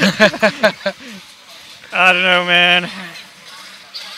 I don't know, man.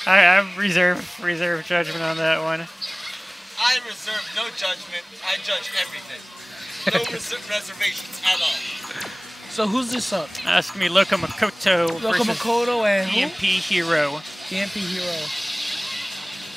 I, I reserve reserve judgment on that one. I reserve no judgment. I judge everything. No res- reservations at all. So who's this up? Ask me Loko Makoto versus Loko Makoto and who? EMP Hiro. EMP Hiro.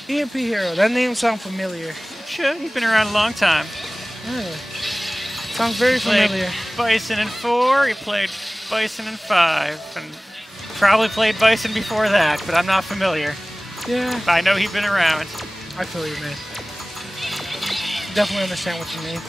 EMP Hiro. That name sounds familiar. Sure, he's been around a long time. Yeah. Sounds very Played familiar. Bison in four. He played Bison in five, and probably played Bison before that, but I'm not familiar. Yeah, But I know he's been around. I feel you, man. Definitely understand what you mean.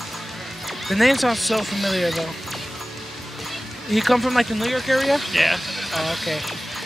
The name sounds so familiar, though. He come from like the New York area? Yeah, Oh, okay.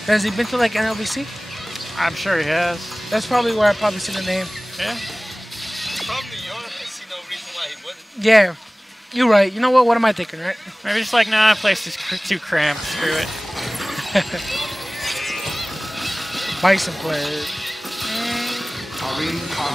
Has he been to like NLBC? I'm sure he has. That's probably where I probably see the name. Yeah. From New York, I see no reason why he wouldn't. Yeah, you're right. You know what? What am I thinking, right? Maybe just like, nah, place is cr- too cramped. Screw it. Bison player.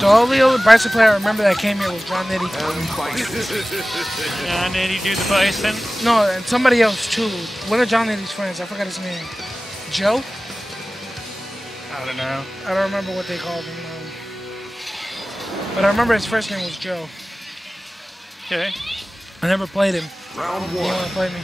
The only other Bison player I remember that came here was John Nitty. John did he do the Bison? No, and somebody else too. One of John Nitty's friends. I forgot his name. Joe? I don't know. I don't remember what they called him. Um, but I remember his first name was Joe. Okay. I never played him. Round You want one. to play me?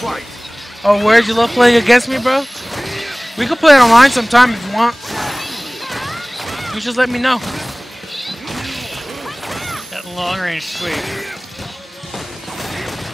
Fight. Oh, where'd you love playing against me, bro? We could play online sometime if you want. You just let me know. That long range sweep.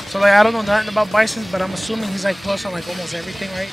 So like I don't know nothing about Bison, but I'm assuming he's like plus on like almost everything, right?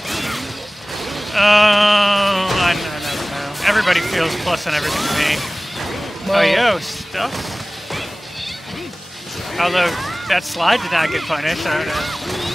Oh, I know, no, no. Everybody feels plus on everything to me. Oh, yo, stuff. Although that slide did not get punished. I don't know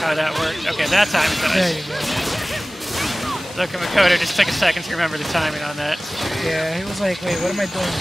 how that worked. Okay, that time it There punished. you go. Look at Makoto. Just took a second to remember the timing on that. Yeah, he was like, wait, what am I doing?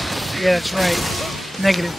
Yeah, that's right. Negative.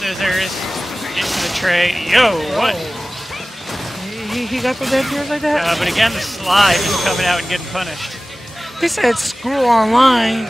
Scissors into the tray. Yo, what? He, he, he got those tears like that? Uh, but again, the slide is coming out and getting punished. He said screw online.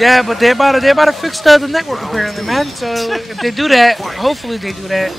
Yeah, but they're about to they're about to fix the, the network apparently, man. So if they do that, hopefully they do that.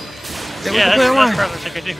Then we Yeah, that's, that's probably what they do.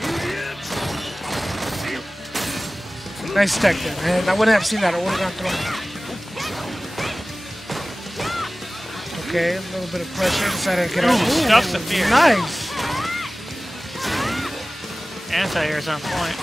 Nice tech there, man. I wouldn't have seen that. I would have gone through. Okay, a little bit of pressure. Decided to get out. Ooh, stuffs the fear. Nice. Anti-air's on point.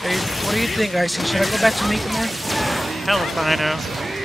Hey, what do you think, Icy? Should I go back to Mika, man? Hell if I know.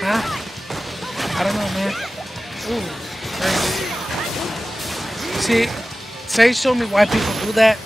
Huh? I don't know, man. Ooh. See, Sage showed me why people do that,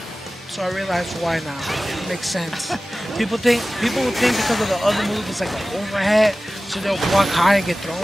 so I realized why now. It makes sense. people think people would think because of the other move it's like an overhead, so they'll block high and get thrown.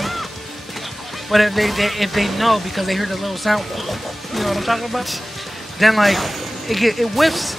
But if they, they if they know because they hear the little sound, you know what I'm talking about? Then like it get it whips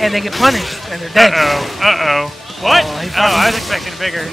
and they get punished and they're dead. Uh-oh. Uh-oh. What? Oh, Oh, I was expecting bigger.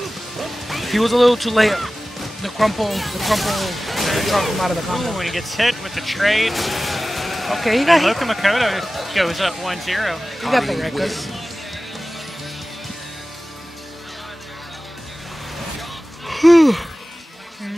He was a little too late. The crumple, the crumple, dropped him out of the Ooh, combo. when he gets hit with the trade, Okay, he got Loko Makoto goes up 1-0. He got the records.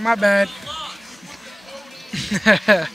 My bad.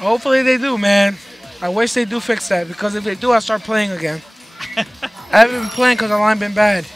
Hopefully they do, man. I wish they do fix that because if they do, I start playing again. I haven't been playing because the line been bad.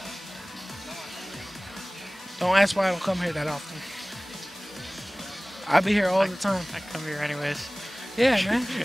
Don't ask why I don't come here that often. I be here all the time. I come here anyways. Yeah, man.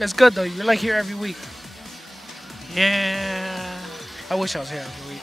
It's good though. You're like here every week. Yeah. I wish I was here every week.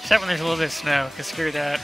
Except when there's a little bit of snow, because screw that.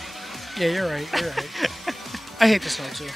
Yeah, you're right. You're right. I hate the snow too.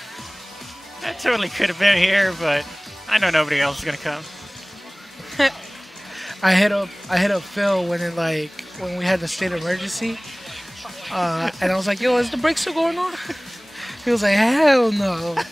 I totally could have been here, but I know nobody else is going to come. I hit up I hit up Phil when it like when we had the state emergency. Uh, and I was like, yo, is the break still going on? He was like, hell no.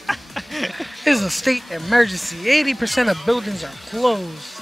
It's a state emergency. 80% of buildings are closed.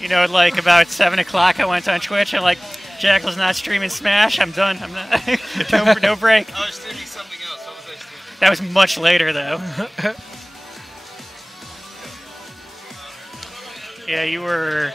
You know, like about 7 o'clock, I went on Twitch and like, Jaxel's not streaming Smash. I'm done. I'm not. no, no break. I was streaming something else. What was I streaming? That was much later, though. yeah, you were.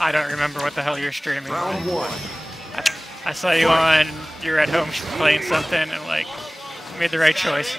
I don't remember what the hell you're streaming. Round one. I saw you on. You were at home playing something and like made the right choice.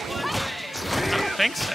I don't think so.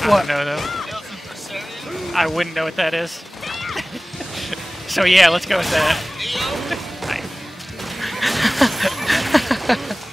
I What? don't know though. Tales of Berseria, I wouldn't know what that is. so yeah, let's go with that.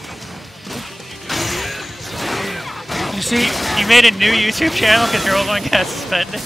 You see, You made a new YouTube channel because your old one got suspended.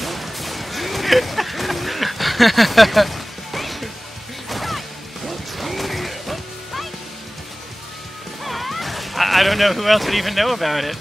I, I don't know who else would even know about it.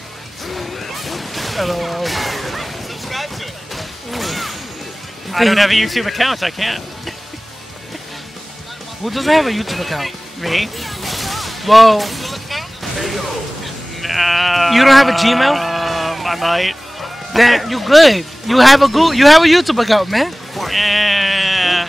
LOL. subscribe to it. I don't have a YouTube account. I can't. Who doesn't have a YouTube account? Me? Whoa. Uh, You don't have a Gmail? Um, I might. Then you good. You have a Google, you have a YouTube account, man. Eh,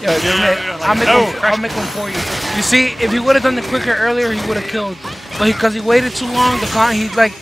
Yo, you're Yeah, right. I don't like I'll make it. One. crush- I'll make one for you. You see, if he would have done it quicker earlier, he would have killed. But because he, waited too long, the con he like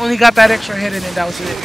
only got that extra hit and that was it.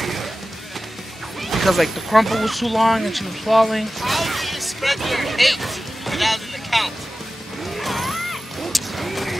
Because like the crumple was too long and she was falling. How do you spread your hate without an account?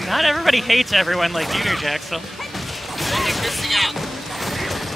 not everybody hates everyone like you do, Jaxel. Then you're missing out.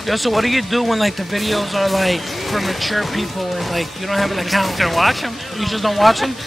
Yo, so what do you do when like the videos are like for mature people and like you don't have an account? Don't watch them. You just don't watch them?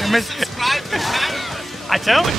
You're miss- Subscribe to the channel. I don't.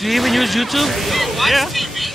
do you even use YouTube? You Yeah. TV.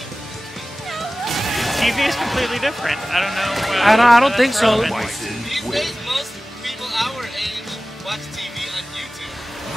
TV is completely different. I don't know. Uh, I don't- I don't think so. relevant.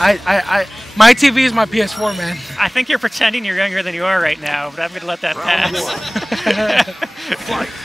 I, I, I, my TV is my PS4, man. I think you're pretending you're younger than you are right now, but I'm going to let that pass.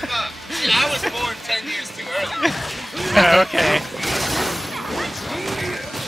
Uh, see, I was born 10 years too early. Oh, okay.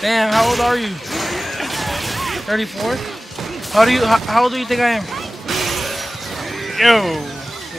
Damn, how old are you? 34? How do you, how, how old do you think I am? Yo,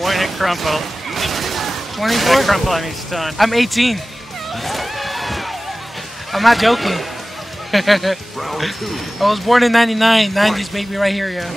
one hit crumple. 24? One crumple, I mean stun. I'm 18. I'm not joking. I was born in 99, 90s baby right here, yeah.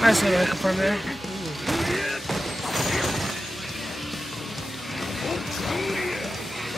Nice little echo from there.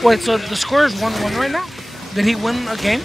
Wait, so the score is 1-1 right now? Did he win a game?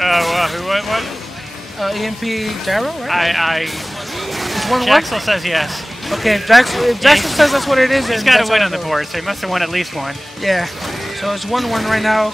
Uh, who, what, what? Uh, EMP Hiro, right? I, it's I, 1-1? Jaxel says yes. Okay, if Jaxel, if Jaxel he's- says that's what it is, he's got that's to win on the board, so he must have won at least one. Yeah. So it's 1 1 right now.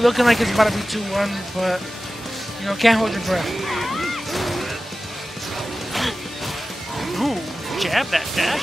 Looking like it's about to be 2 1, but, you know, can't hold your breath. Ooh, jab that dash.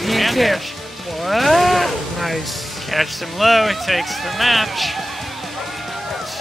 He ain't And care. dash. What? Nice. Catch them low, it takes the match.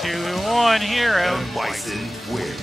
2-1 Hiro. Bison wins.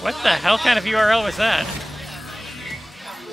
What the hell kind of URL was that?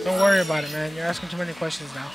Don't worry about it, man. You're asking too many questions now.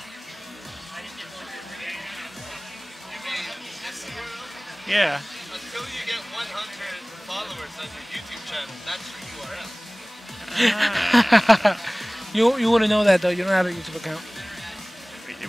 Yeah. Until you get 100 followers on your YouTube channel, that's your URL. You you wouldn't know that, though. You don't have a YouTube account.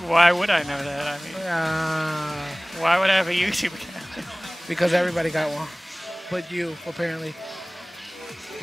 Why would I know that? I mean, Uh, why would I have a YouTube account? because everybody got one. But you, apparently.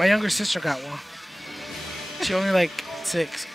My younger sister got one. She only like six.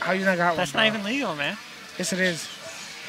How you not got That's one? not bro? even legal, man. Yes, it is.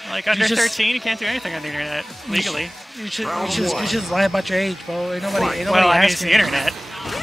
Like under just- 13, you can't do anything on the internet legally. You should, you should, you should lie about your age, bro. Ain't nobody, ain't nobody Well, I mean, it's the internet.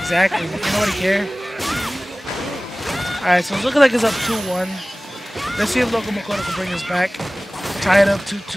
Exactly. Ain't nobody care. Alright, so it's looking like it's up 2-1. Let's see if Loko Makoto can bring us back. Tie it up 2-2.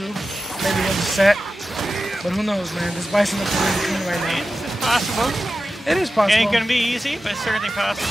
Maybe win the set. But who knows, man. This Bison looks really clean right now. It's possible. It is possible. It ain't gonna be easy, but it's certainly possible.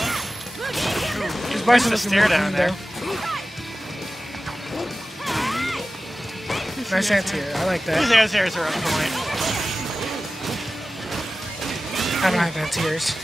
This Where's Bison the looking stare really down clean, there? though. Nice anti-air. I like that. airs airs are on point. I don't have anti-airs.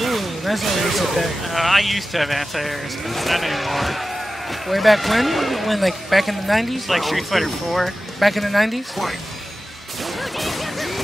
Ooh, nice little reset there. Uh, I used to have anti-airs, but not anymore. Way back when? When, like, back in the 90s? Like Street Fighter 4. Back in the 90s?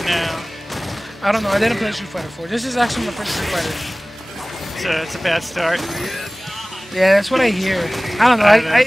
No. I don't know. I didn't play Street Fighter 4. This is actually my first Street Fighter. It's a, it's a bad start. Yeah, that's what I hear. I don't know. I I, don't know. I,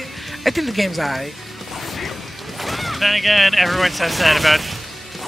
I think the game's alright. Then again, everyone says that about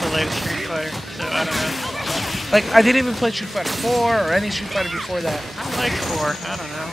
the latest Street Fighter, so I don't know. Like, I didn't even play Street Fighter 4 or any Street Fighter before that. I like 4. I don't know.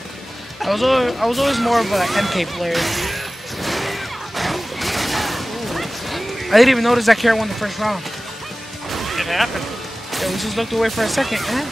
I was always, I was always more of an MK player. I didn't even notice that Kara won the first round. It happened. Yeah, we just looked away for a second. Eh?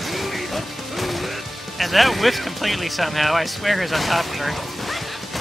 And that whiffed completely somehow. I swear he's on top of her.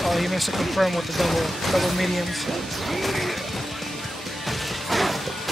Oh, he missed to confirm with the double double mediums.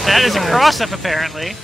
That is a Nice. cross-up, apparently.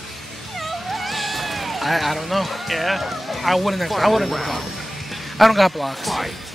I, I don't know. Yeah. I wouldn't have. I wouldn't have blocked. I don't got blocks.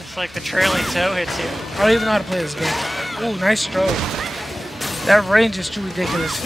It's like the trailing toe hits you. I don't even know how to play this game. Ooh, nice stroke. That range is too ridiculous.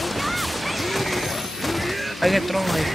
I get thrown like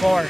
far.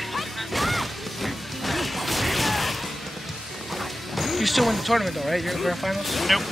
You still win the tournament though, right? You're in grand finals. Nope.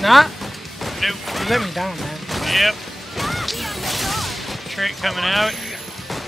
Not. Nope. You let me down, man. Yep. Trick coming out.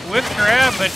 Whip grab, but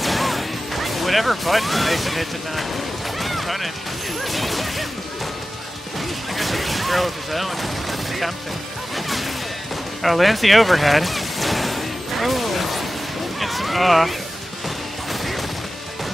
whatever button Mason hits it not punish. I guess he can throw of his own. Something. Oh, lands the overhead. Oh, Gets some off.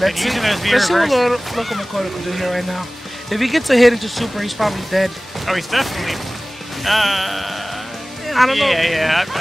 let's see. use him as V Let's see what reverse. Makoto do here right now. If he gets a hit into super, he's probably dead. Oh, he's definitely. Uh, I don't know. yeah, yeah. I,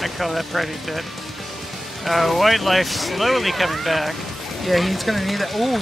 I, I call that pretty dead. Uh, White Life slowly coming back. Yeah, he's gonna need that. Ooh,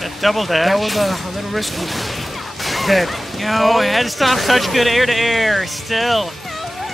That double dash. that was a, a little risky. Dead. Yo, head stomp, such good air to air. Still,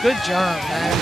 Good job, man.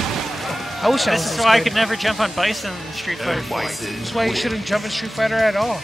I wish I was this is this why I could never jump on Bison in Street Fighter 4. That's why you shouldn't jump in Street Fighter at all.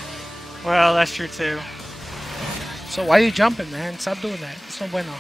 Well, that's true too. So why are you jumping, man? Stop doing that. It's no bueno.